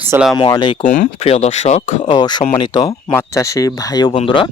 আসসালামু আলাইকুম, প্রিয় দর্শক ও সম্মানিত মাছ চাষি ভাই ও বন্ধুরা।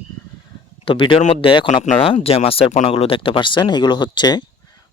তো ভিডিওর মধ্যে এখন আপনারা যে মাছের পোনাগুলো দেখতে পাচ্ছেন এগুলো হচ্ছে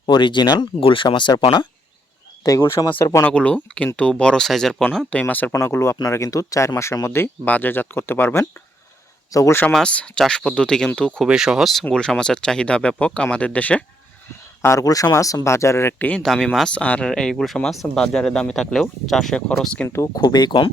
অরিজিনাল গুলশা মাছের পোনা। তো এই গুলশা মাছের পোনাগুলো কিন্তু বড় সাইজের পোনা, তো এই মাছের পোনাগুলো আপনারা কিন্তু চার মাসের মধ্যেই বাজারজাত করতে পারবেন। তো গুলশা মাছ চাষ পদ্ধতি কিন্তু খুবই সহজ, গুলশা মাছের চাহিদা ব্যাপক আমাদের দেশে। আর গুলশা মাছ বাজারের একটি দামি মাছ, আর এই গুলশা মাছ বাজারে দামি থাকলেও চাষে খরচ কিন্তু খুবই কম।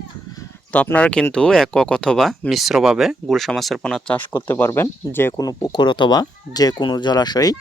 তো আপনারা কিন্তু একক অথবা মিশ্রভাবে গুলশা মাছের পোনা চাষ করতে পারবেন, যে কোনো পুকুর অথবা যে কোনো জলাশয়ে।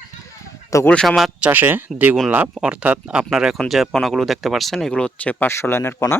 তো গুলশা মাছ চাষে দ্বিগুণ লাভ, অর্থাৎ আপনারা এখন যে পোনাগুলো দেখতে পাচ্ছেন এগুলো হচ্ছে পাঁচশো লাইনের পোনা।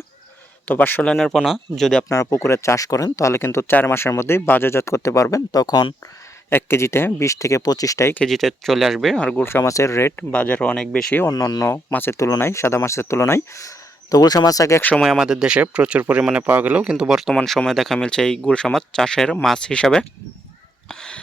তো পাঁচশো লাইনের পোনা যদি আপনারা পুকুরে চাষ করেন, তাহলে কিন্তু চার মাসের মধ্যেই বাজারজাত করতে পারবেন। তখন এক কেজিতে বিশ থেকে পঁচিশটাই কেজিতে চলে আসবে। আর গুলশা মাছের রেট বাজারে অনেক বেশি অন্য অন্য মাছের তুলনায়, সাদা মাছের তুলনায়। তো গুলশা মাছ আগে এক সময় আমাদের দেশে প্রচুর পরিমাণে পাওয়া গেলেও কিন্তু বর্তমান সময়ে দেখা মিলছে এই গুলশা মাছ চাষের মাছ হিসাবে।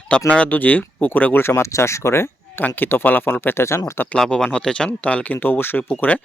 তো আপনারা দুজি পুকুরে গুলশা মাছ চাষ করে কাঙ্ক্ষিত ফলাফল পেতে চান, অর্থাৎ লাভবান হতে চান, তাহলে কিন্তু অবশ্যই পুকুরে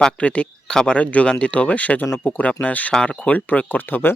প্রাকৃতিক খাবারের যোগান দিতে হবে। সেজন্য পুকুরে আপনার সার, খোল প্রয়োগ করতে হবে।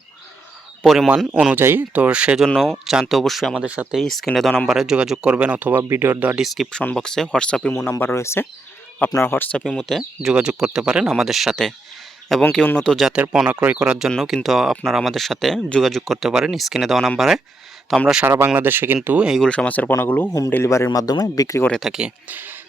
পরিমাণ অনুযায়ী, তো সেজন্য জানতে অবশ্যই আমাদের সাথে স্ক্রিনে দেওয়া নাম্বারে যোগাযোগ করবেন অথবা ভিডিওর দেওয়া ডিসক্রিপশন বক্সে হোয়াটসঅ্যাপ ইমো নাম্বার রয়েছে। আপনার হোয়াটসঅ্যাপ ইমোতে যোগাযোগ করতে পারেন আমাদের সাথে। এবং কি উন্নত জাতের পণা ক্রয় করার জন্য কিন্তু আপনারা আমাদের সাথে যোগাযোগ করতে পারেন স্ক্রিনে দেওয়া নাম্বারে। তো আমরা সারা বাংলাদেশে কিন্তু এই গুলশা মাছের পোনাগুলো হোম ডেলিভারির মাধ্যমে বিক্রি করে থাকি।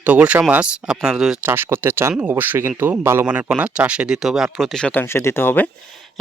তো গুলশা মাছ আপনারা যদি চাষ করতে চান, অবশ্যই কিন্তু ভালো মানের পোনা চাষে দিতে হবে আর প্রতি শতাংশে দিতে হবে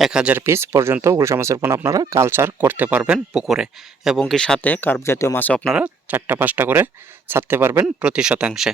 এক হাজার পিস পর্যন্ত গুলশা মাছের পোনা আপনারা কালচার করতে পারবেন পুকুরে এবং কি সাথে কার্প জাতীয় মাছও আপনারা চারটা পাঁচটা করে ছাড়তে পারবেন প্রতি শতাংশে।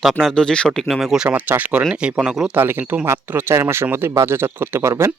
তো আপনারা যদি সঠিক নিয়মে গুলশা মাছ চাষ করেন এই পোনাগুলো, তাহলে কিন্তু মাত্র চার মাসের মধ্যে বাজারজাত করতে পারবেন।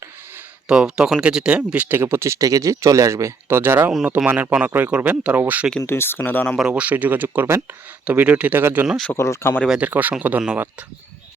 তো তখন কেজিতে বিশ থেকে পঁচিশটা কেজি চলে আসবে। তো যারা উন্নত মানের পণা ক্রয় করবেন, তারা অবশ্যই কিন্তু স্ক্রিনে দেওয়া নাম্বার অবশ্যই যোগাযোগ করবেন। তো ভিডিওটি দেখার জন্য সকল খামারি ভাইদেরকে অসংখ্য ধন্যবাদ।